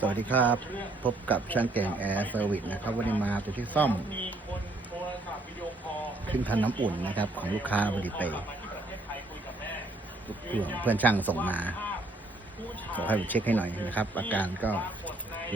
สวัสดีครับ พบกับช่างแกงแอร์เซอร์วิสนะครับ วันนี้มาตัวที่ซ่อมเครื่องทำน้ำอุ่นนะครับ ของลูกค้าพอดีไปเพื่อนเพื่อนช่างส่งมาบอกให้ไปเช็คให้หน่อยนะครับ อาการก็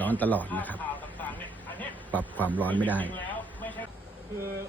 ร้อนตลอดนะครับ ปรับความร้อนไม่ได้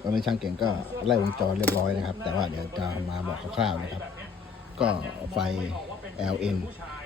ตอนนี้ช่างเก่งก็ไล่วงจรเรียบร้อยนะครับ แต่ว่าเดี๋ยวจะมาบอกคร่าวๆนะครับ ก็ไฟ LN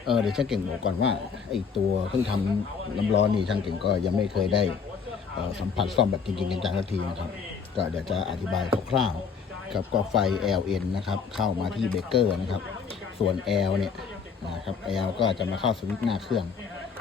เออเดี๋ยวช่างเก่งบอกก่อนว่าไอตัวเครื่องทำน้ำร้อนนี่ช่างเก่งก็ยังไม่เคยได้สัมผัสซ่อมแบบจริงๆจังๆสักทีนะครับ ก็เดี๋ยวจะอธิบายคร่าวๆครับก็ไฟ LN นะครับ เข้ามาที่เบเกอร์นะครับ ส่วน L เนี่ยนะครับ L ก็จะมาเข้าสวิตช์หน้าเครื่อง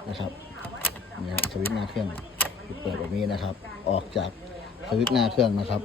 นะครับนี่ครับสวิตช์หน้าเครื่องเปิดแบบนี้นะครับ ออกจากสวิตช์หน้าเครื่องนะครับ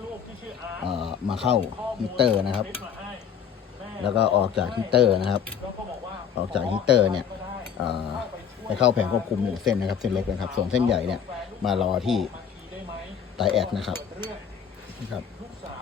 มาเข้าฮีเตอร์นะครับ แล้วก็ออกจากฮีเตอร์นะครับ ออกจากฮีเตอร์เนี่ยไปเข้าแผงควบคุมหนึ่งเส้นนะครับ เส้นเล็กนะครับ ส่วนเส้นใหญ่เนี่ยมารอที่ไตแอดนะครับนะครับ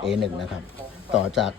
A1 นะครับ ต่อจาก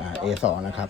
อ A2 นะครับ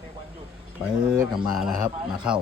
ปื๊ดกลับมานะครับ มาเข้า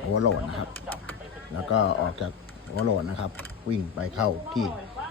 โอเวอร์โหลดนะครับ แล้วก็ออกจากโอเวอร์โหลดนะครับ วิ่งไปเข้าที่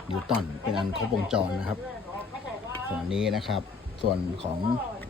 นิวตันเป็นอันครบวงจรนะครับ ส่วนนี้นะครับ ส่วนของ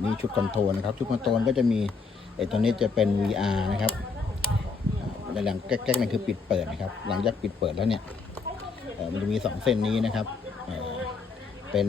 นี่ชุดคอนโทรนะครับ ชุดคอนโทรลก็จะมีไอ้ตัวนี้จะเป็น VR นะครับในหลังแก๊กๆนั่นคือปิดเปิดนะครับ หลังจากปิดเปิดแล้วเนี่ยมันจะมีสองเส้นนี้นะครับเเป็น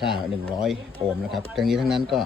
ค่า 100 โอห์มนะครับทั้งนี้ทั้งนั้นก็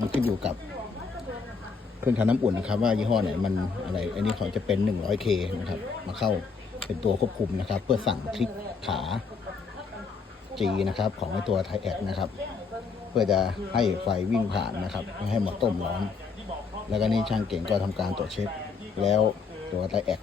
มันขึ้นอยู่กับเครื่องทำน้ำอุ่นนะครับ ว่ายี่ห้อไหนมันอะไร อันนี้เขาจะเป็น 100K นะครับ มาเข้าเป็นตัวควบคุมนะครับ เพื่อสั่งคลิกขา G นะครับ ของตัวไทแอคนะครับ เพื่อจะให้ไฟวิ่งผ่านนะครับไม่ให้หมอต้มร้อน แล้วก็นี่ช่างเก่งก็ทำการตรวจเช็คแล้วตัวไทแอค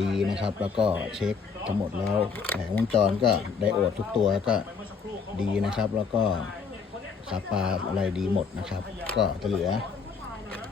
ดีนะครับ แล้วก็เช็คทั้งหมดแล้วแผงวงจรก็ไดโอดทุกตัวก็ดีนะครับ แล้วก็ขาปลาอะไรดีหมดนะครับ ก็จะเหลือ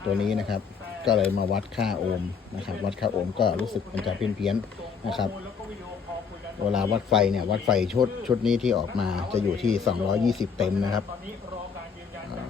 ตัวนี้นะครับ ก็เลยมาวัดค่าโอห์มนะครับ วัดค่าโอห์มก็รู้สึกมันจะเพี้ยนๆนะครับ เวลาวัดไฟเนี่ยวัดไฟชุดชุดนี้ที่ออกมาจะอยู่ที่ 220 เต็มนะครับ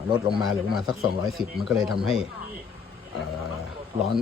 ลดลงมาเหลือประมาณสัก 210 มันก็เลยทำให้ร้อน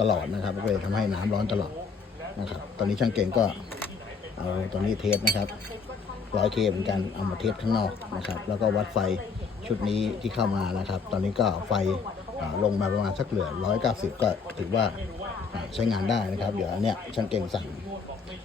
ตลอดนะครับก็เลยทำให้น้ำร้อนตลอดนะครับ ตอนนี้ช่างเก่งก็เอาตัวนี้เทสนะครับ 100K เคเหมือนกันเอามาเทสข้างนอกนะครับ แล้วก็วัดไฟชุดนี้ที่เข้ามานะครับ ตอนนี้ก็ไฟลงมาประมาณสักเหลือ 190 ก็ถือว่า ใช้งานได้นะครับ เดี๋ยวอันเนี้ยช่างเก่งสั่ง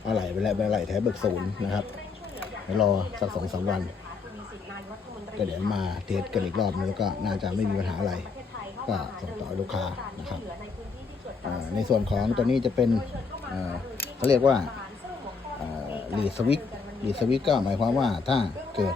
อะไรไปแล้วไปอะไรแท้เบิกศูนย์นะครับรอสักสองสามวันก็เดี๋ยวมาเทสกันอีกรอบนึงแล้วก็น่าจะไม่มีปัญหาอะไร ก็ส่งต่อลูกค้านะครับในส่วนของตัวนี้จะเป็นเขาเรียกว่าลีสวิกลีสวิกก็หมายความว่าถ้าเกิด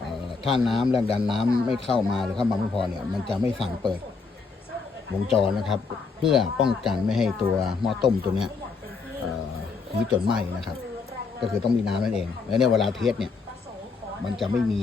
เอ่อถ้าน้ำแรงดันน้ำไม่เข้ามาหรือเข้ามาไม่พอเนี่ยมันจะไม่สั่งเปิด วงจรนะครับ เพื่อป้องกันไม่ให้ตัวหม้อต้มตัวนี้นี้จนไหม้นะครับ ก็คือต้องมีน้ำนั่นเอง แล้วเนี่ยเวลาเทสเนี่ยมันจะไม่มี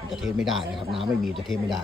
มันจะเทสไม่ได้นะครับ น้ำไม่มีจะเทสไม่ได้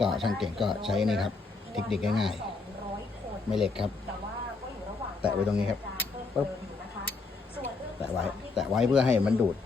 ก็ช่างเก่งก็ใช้นี่ครับเทคนิคง่ายๆ ไม่เหล็กครับ แตะไว้ตรงนี้ครับปึ๊บแตะไว้ แตะไว้เพื่อให้มันดูด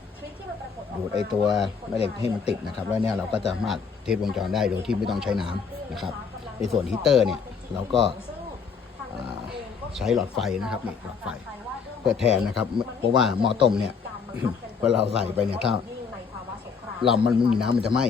ดูดไอตัวแม่เหล็กให้มันติดนะครับ แล้วเนี่ยเราก็จะสามารถเทสวงจรได้โดยที่ไม่ต้องใช้น้ำนะครับ ในส่วนฮีเตอร์เนี่ยเราก็ใช้หลอดไฟนะครับนี่หลอดไฟ เพื่อแทนนะครับ เพราะว่าหม้อต้มเนี่ยเวลาเราใส่ไปเนี่ยถ้าลำมันไม่มีน้ำมันจะไหม้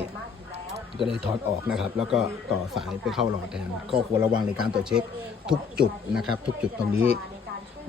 ก็เลยถอดออกนะครับ แล้วก็ต่อสายไปเข้าหลอดแทนก็ควรระวังในการตรวจเช็คทุกจุดนะครับ ทุกจุดตรงนี้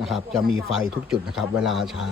นะครับ จะมีไฟทุกจุดนะครับ เวลาช้า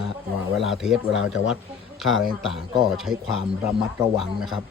เวลาเทสเวลาจะวัดค่าอะไรต่างก็ใช้ความระมัดระวังนะครับ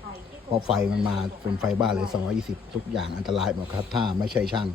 เพราะไฟมันมาเป็นไฟบ้านเลย 220 ทุกอย่างอันตรายหมดครับ ถ้าไม่ใช่ช่าง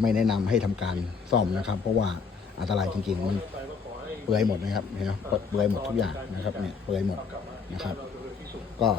ไม่แนะนำให้ทำการซ่อมนะครับ เพราะว่าอันตรายจริงๆ มันเปื่อยหมดนะครับเห็นไหมเปื่อยหมดทุกอย่างนะครับเนี่ยเปื่อยหมดนะครับ ก็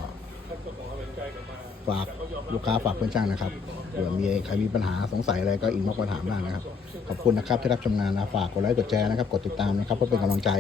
ฝากลูกค้าฝากเพื่อนช่างนะครับเผื่อมีใครมีปัญหาสงสัยอะไรก็อินบ็อกมาถามได้นะครับ ขอบคุณนะครับที่รับชมงานนะฝากกดไลค์กดแชร์นะครับ กดติดตามนะครับเพื่อเป็นกำลังใจ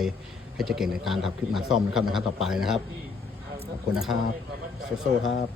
ให้เจะเก่งในการทำคลิปงานซ่อมนะครับในครั้งต่อไปนะครับ ขอบคุณนะครับสู้ๆครับ